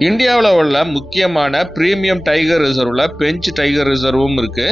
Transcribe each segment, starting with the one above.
இந்தியாவில் உள்ள முக்கியமான பிரீமியம் டைகர் ரிசர்வ்ல பெஞ்ச் டைகர் ரிசர்வும் இருக்கு.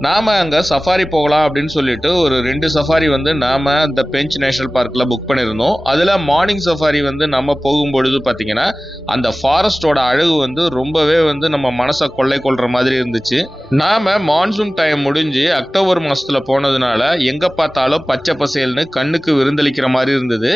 நாம அங்கே சஃபாரி போகலாம் அப்படின்னு சொல்லிட்டு ஒரு ரெண்டு சஃபாரி வந்து நாம அந்த பெஞ்ச் நேஷனல் பார்க்கில் புக் பண்ணியிருந்தோம். அதில் மார்னிங் சஃபாரி வந்து நம்ம போகும்பொழுது பார்த்திங்கன்னா அந்த ஃபாரஸ்டோட அழகு வந்து ரொம்பவே வந்து நம்ம மனசை கொள்ளை கொள்கிற மாதிரி இருந்துச்சு. நாம மான்சூன் டைம் முடிஞ்சு அக்டோபர் மாதத்தில் போனதுனால எங்கே பார்த்தாலும் பச்சை பசேல்னு கண்ணுக்கு விருந்தளிக்கிற மாதிரி இருந்தது.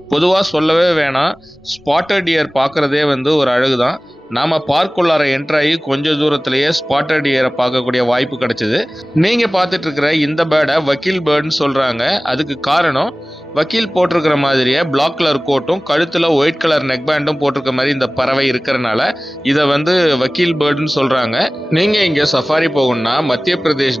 பொதுவாக சொல்லவே வேணாம். ஸ்பாட்டட் டியர் பார்க்குறதே வந்து ஒரு அழகு தான் நாம் பார்க்குள்ளார என்ட்ராகி கொஞ்ச தூரத்திலேயே ஸ்பாட்டட் டியரை பார்க்கக்கூடிய வாய்ப்பு கிடைச்சிது. நீங்கள் பார்த்துட்ருக்கிற இந்த பேர்டை வக்கீல் பேர்டுன்னு சொல்கிறாங்க அதுக்கு காரணம் வக்கீல் போட்டிருக்கிற மாதிரியே பிளாக் கலர் கோட்டும் கழுத்தில் ஒயிட் கலர் நெக் பேண்டும் போட்டிருக்க மாதிரி இந்த பறவை இருக்கிறனால இதை வந்து வக்கீல் பேர்டுன்னு சொல்கிறாங்க நீங்கள் இங்கே சஃபாரி போகணும்னா மத்திய பிரதேஷ்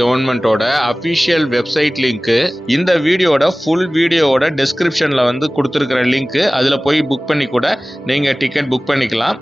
கவர்மெண்ட்டோட அஃபிஷியல் வெப்சைட் லிங்க்கு இந்த வீடியோட ஃபுல் வீடியோவோட டெஸ்கிரிப்ஷனில் வந்து கொடுத்துருக்கிற லிங்க்கு அதில் போய் புக் பண்ணி கூட நீங்கள் டிக்கெட் புக் பண்ணிக்கலாம்.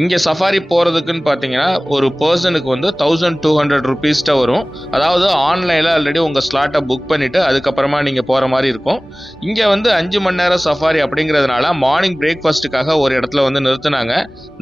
இங்கே சஃபாரி போகிறதுக்குன்னு பார்த்தீங்கன்னா ஒரு பர்சனுக்கு வந்து தௌசண்ட் டூ ஹண்ட்ரட் ருபீஸ்ட்ட வரும். அதாவது ஆன்லைனில் ஆல்ரெடி உங்கள் ஸ்லாட்டை புக் பண்ணிவிட்டு அதுக்கப்புறமா நீங்கள் போகிற மாதிரி இருக்கும். இங்கே வந்து அஞ்சு மணி நேரம் சஃபாரி அப்படிங்கிறதுனால மார்னிங் பிரேக்ஃபாஸ்ட்டுக்காக ஒரு இடத்துல வந்து நிறுத்தினாங்க.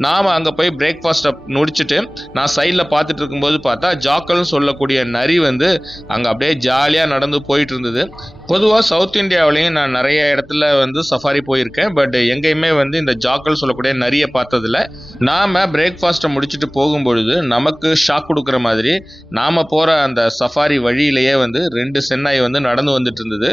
நாம் அங்கே போய் பிரேக்ஃபாஸ்ட்டை முடிச்சுட்டு நான் சைடில் பார்த்துட்டு இருக்கும்போது பார்த்தா ஜாக்கல்னு சொல்லக்கூடிய நரி வந்து அங்கே அப்படியே ஜாலியாக நடந்து போயிட்டு இருந்தது. பொதுவாக சவுத் இந்தியாவிலையும் நான் நிறைய இடத்துல வந்து சஃபாரி போயிருக்கேன். பட் எங்கேயுமே வந்து இந்த ஜாக்கல் சொல்லக்கூடிய நிறைய பார்த்ததில்ல. நாம் பிரேக்ஃபாஸ்ட்டை முடிச்சுட்டு போகும்பொழுது நமக்கு ஷாக் கொடுக்குற மாதிரி நாம் போகிற அந்த சஃபாரி வழியிலேயே வந்து ரெண்டு சென்னாய் வந்து நடந்து வந்துட்டு இருந்தது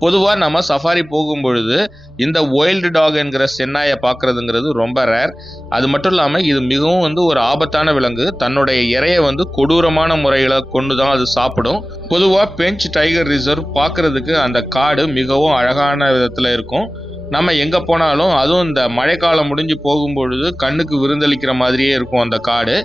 பொதுவாக நம்ம சஃபாரி போகும்பொழுது இந்த ஒயில்டு டாக் என்கிற சென்னாயை பார்க்குறதுங்கிறது ரொம்ப ரேர் அது மட்டும் இல்லாமல் இது மிகவும் வந்து ஒரு ஆபத்தான விலங்கு. தன்னுடைய இறையை வந்து கொடூரமான முறையில் கொண்டு தான் அது சாப்பிடும். பொதுவாக பெஞ்ச் டைகர் ரிசர்வ் பார்க்குறதுக்கு அந்த காடு மிகவும் அழகான விதத்தில் இருக்கும். நம்ம எங்கே போனாலும் அதுவும் இந்த மழைக்காலம் முடிஞ்சு போகும்பொழுது கண்ணுக்கு விருந்தளிக்கிற மாதிரியே இருக்கும் அந்த காடு.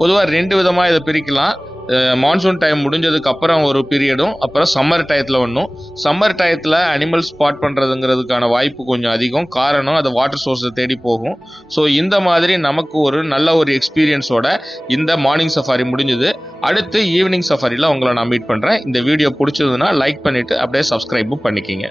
பொதுவாக ரெண்டு விதமாக இதை பிரிக்கலாம். மான்சூன் டைம் முடிஞ்சதுக்கு அப்புறம் ஒரு பீரியடும் அப்புறம் சம்மர் டயத்தில் ஒன்றும் சம்மர் டயத்தில் அனிமல் ஸ்பாட் பண்ணுறதுங்கிறதுக்கான வாய்ப்பு கொஞ்சம் அதிகம். காரணம் அது வாட்டர் சோர்ஸை தேடி போகும். ஸோ இந்த மாதிரி நமக்கு ஒரு நல்ல ஒரு எக்ஸ்பீரியன்ஸோட இந்த மார்னிங் சஃபாரி முடிஞ்சுது. அடுத்து ஈவினிங் சஃபாரியில் உங்களை நான் மீட் பண்ணுறேன் இந்த வீடியோ பிடிச்சதுன்னா லைக் பண்ணிவிட்டு அப்படியே சப்ஸ்கிரைபும் பண்ணிக்கிங்க.